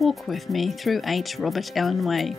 walk with me through 8 Robert Allan Way.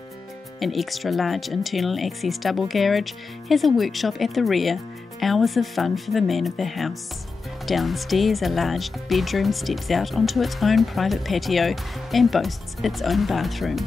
An extra large internal access double garage has a workshop at the rear, hours of fun for the man of the house. Downstairs, a large bedroom steps out onto its own private patio and boasts its own bathroom.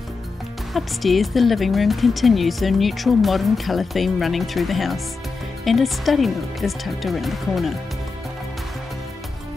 Upstairs, the living room continues a neutral modern colour theme running through the house, and a study nook is tucked around the corner.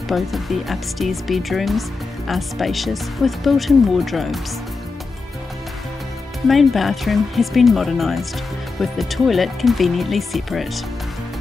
Both of the upstairs bedrooms are spacious with built in wardrobes. Main bathroom has been modernised, with the toilet conveniently separate.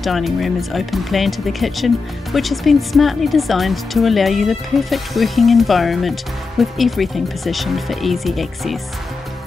Dining room is open plan to the kitchen, which has been smartly designed to allow you the perfect working environment with everything positioned for easy access.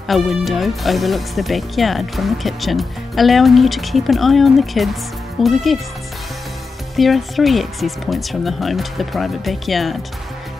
A window overlooks the backyard from the kitchen, allowing you to keep an eye on the kids or the guests. There are three access points from the home to the private backyard.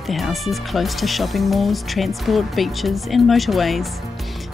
The house is close to shopping malls, transport, beaches, and motorways,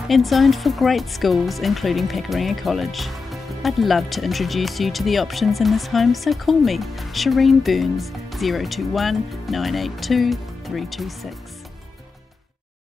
and zoned for great schools, including Pakuranga College. I'd love to introduce you to the options in this home, so call me, Sharine Burns, 021 982 326.